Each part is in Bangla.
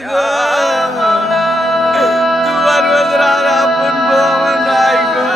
গো তোমার মতন আর আপন আমার নাই গো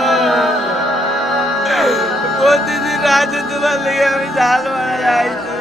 প্রতিদিন রাতে তোমার লেগে আমি জাল মারা যাইতো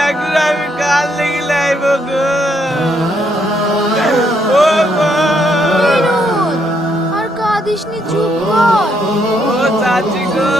এখন আমি কাল লেগে লাইব গো ও আর কাঁদিস নি চুপ কর ও চাচি গো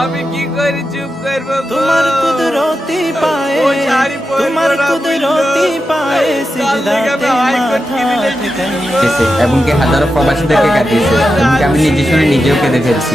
আমি কি করে? চুপ করব? তোমার কুদরতি পায়ে তোমার কুদরতি পায়ে সিজদাতে এবং কি হাজারো প্রবাসীদেরকে কাটিয়েছে। এমনকি আমি নিজে শুনে নিজেও কেঁদে ফেলছি।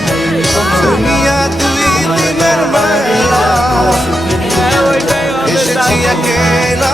হ্যাঁ, এসেছি। একেলা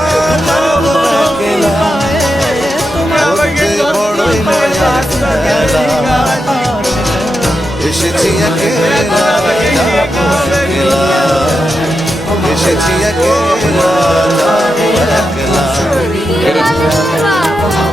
এসেছি একেলা একেলা এসেছি একেলা একেলা তোমার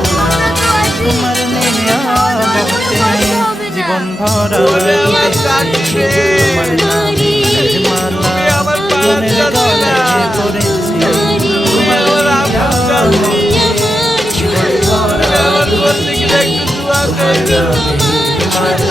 নিয়ামতে জীবন ভরা ওরে সবাই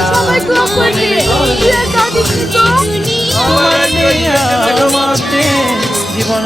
জীবন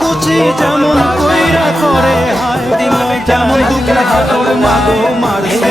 কুচি যেমন কইরা করে হায় দিল যেমন দুঃখের হাতুর মাগো মারছে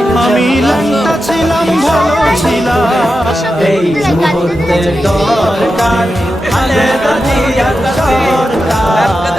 আমি ল্যাংটা ছিলাম ভালো ছিলাম। এই মুহূর্তে দরকার আলাদা দিয়ার সরকার।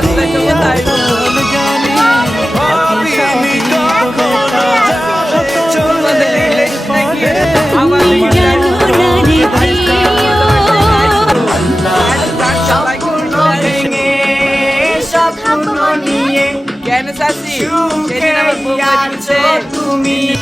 তোমাদের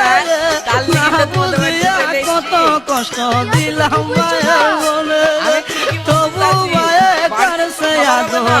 বাড়িতে চলে কত। কষ্ট দিলাম মায়ের বলে। তবু আদরা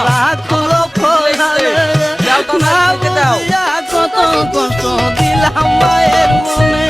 না দাও। বুঝিয়া কত কষ্ট দিলাম মায়ের মনে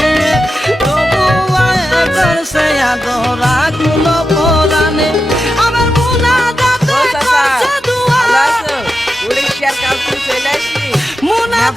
তবু মায়ের কারসে আদরা কুলো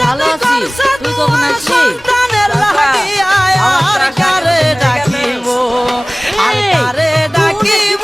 ভালো আছি। তুই কখন আসছিস? আমার কারে ডাকিব? আর কারে ডাকিব?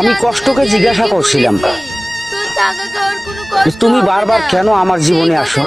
আমি কষ্টকে জিজ্ঞাসা করছিলাম। তুমি বারবার কেন আমার জীবনে আসো?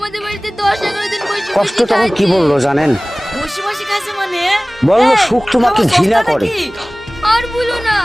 আমাদের বাড়িতে দশ এগারো দিন বসে কষ্ট তখন কি বলল জানেন? বসে বসে খাইছে মানে? বলল সুখ তোমাকে ঘৃণা করে। আর বলো না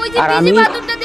ওই যে আর আমি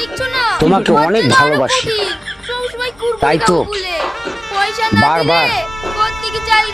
দেখছ না? তোমাকে অনেক ভালোবাসি। তাই তো। পয়সা না বারবার।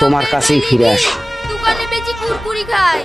তোমার কাছেই ফিরে আসি। দোকানে বেচি কুড়কুড়ি খায়।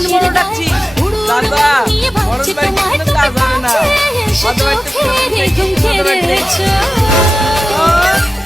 এক্ষুনি মরণ ডাকছি। দাদা মরণ বাড়িতে কোনো কাজ হবে না।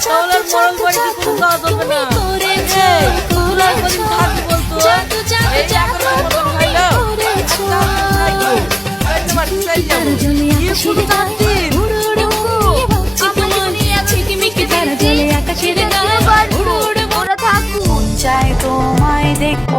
তাহলে মরণ বাড়িতে কোনো কাজ হবে না। এই,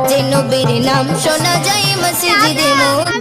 যে নবীর নাম শোনা যায় মসজিদে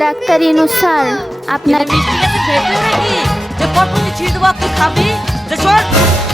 ডাক্তার ইনু স্যার আপনার মিষ্টি গাছে খেতে নাকি যে কটুনি ছিঁড়ে দেবো তুই খাবি? যে শোন।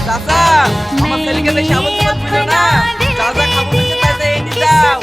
চাচা আমার ছেলেকে দেখে আমার তোমার বুঝো না। চাচা খাব বলছে তাই তাই এনে দাও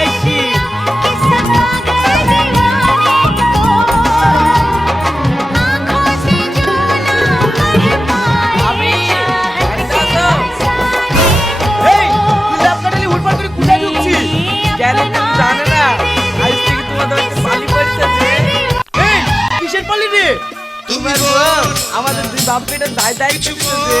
আমাদের দুই বাপ বেটা দায় দায় করতেছে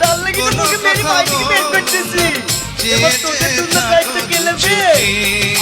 তার লাগি তো তোকে মেরে থেকে বের করতেছি এবার তোদের জন্য দায়িত্ব কে নেবে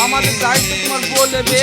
আমাদের দায়িত্ব তোমার বউ নেবে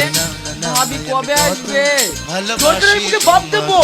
ভাবি কবে আসবে তোদের মুখে বাপ দেবো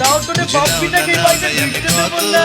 তাও তোদের বাপ পিটাকে ঢুকতে দেবো না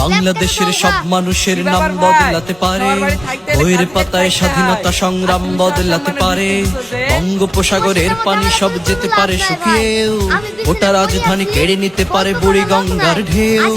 বাংলাদেশের সব মানুষের নাম বদলাতে পারে। বইয়ের পাতায় স্বাধীনতা সংগ্রাম বদলাতে পারে। বঙ্গোপসাগরের পানি সব যেতে পারে শুকিয়েও ওটা রাজধানী কেড়ে নিতে পারে বুড়ি গঙ্গার ঢেউ।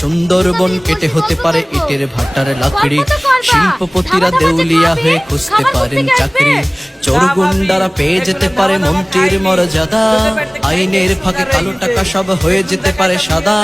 সুন্দরবন কেটে হতে পারে ইটের ভাটার লাকড়ি। শিল্পপতিরা দেউলিয়া হয়ে খুঁজতে পারেন চাকরি। চোর গুন্ডারা পেয়ে যেতে পারে মন্ত্রীর মর্যাদা। আইনের ফাঁকে কালো টাকা সব হয়ে যেতে পারে সাদা।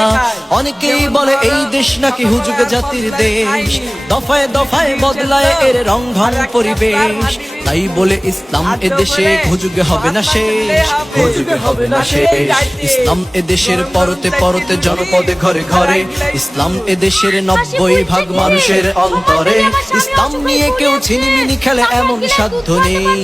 অনেকেই বলে এই দেশ নাকি হুজুগ জাতির দেশ। দফায় দফায় বদলায় এর রং ঢং পরিবেশ। তাই বলে ইসলাম এ দেশে হুজুগ হবে না শেষ। হুজুগ হবে না শেষ। ইসলাম এ দেশের পরতে পরতে জনপদে ঘরে ঘরে। ইসলাম এ দেশের নব্বই ভাগ মানুষের অন্তরে। ইসলাম নিয়ে কেউ ছিনিমিনি খেলে এমন সাধ্য নেই।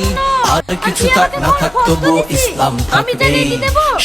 আর কিছু থাক না থাক তবুও ইসলাম থাকবে।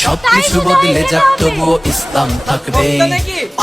সবকিছু বদলে যাক তবুও ইসলাম থাকবে।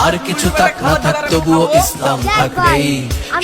আর কিছু থাক না থাক তবুও ইসলাম থাকবে।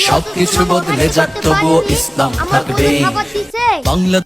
সবকিছু বদলে যাক তবুও ইসলাম থাকবে। বাংলা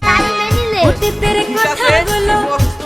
অতীতের কথাগুলো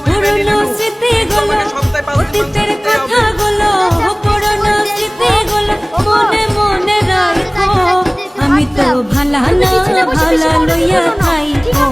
পুরনো স্মৃতিগুলো। অতীতের কথাগুলো। তো ভালা না ভালা লইয়া খাইবো।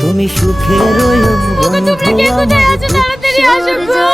তুমি সুখে রইও বন্ধু তাড়াতাড়ি আসো গো।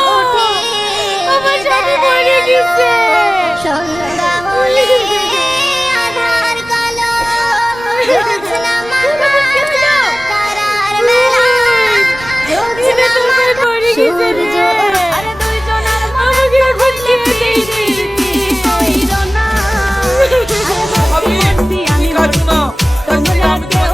আমার স্বামী মরে গেছে।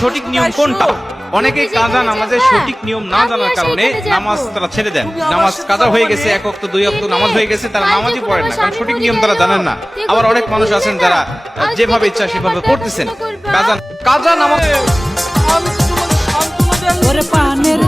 সঠিক নিয়ম কোনটা? অনেকেই কাজা নামাজের সঠিক নিয়ম না জানার কারণে নামাজ তারা ছেড়ে দেন। নামাজ কাজা হয়ে গেছে এক অক্ত দুই অক্ত নামাজ হয়ে গেছে তারা নামাজই পড়েন না। কারণ সঠিক নিয়ম তারা জানেন না। আবার অনেক মানুষ আছেন যারা যেভাবে ইচ্ছা সেভাবে করতেছেন। কাজা কাজা নামাজ পানের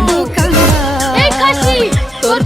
তোর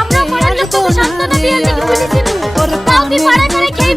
আমরা পাড়ায় পাড়ায় খেয়ে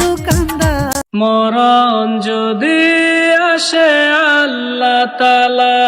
দোকানদার মরণ যদি আসে আল্লাহ তালা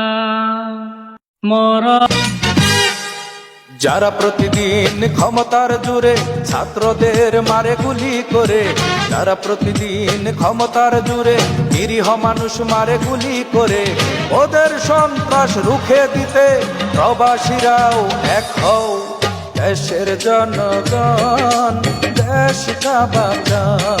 যারা প্রতিদিন ক্ষমতার জুড়ে ছাত্রদের মারে গুলি করে, যারা প্রতিদিন ক্ষমতার জুড়ে নিরীহ মানুষ মারে গুলি করে, ওদের সন্ত্রাস রুখে দিতে প্রবাসীরাও এক হও। দেশের জনগণ দেশটা বাঁচাও।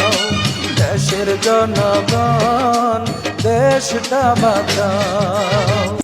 দেশের জনগণ দেশটা বাঁচাও।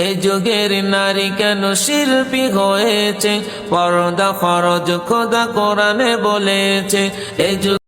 এই যুগের নারী কেন শিল্পী হয়েছে? পর্দা ফরজ খোদা কোরআনে বলেছে এ যুগ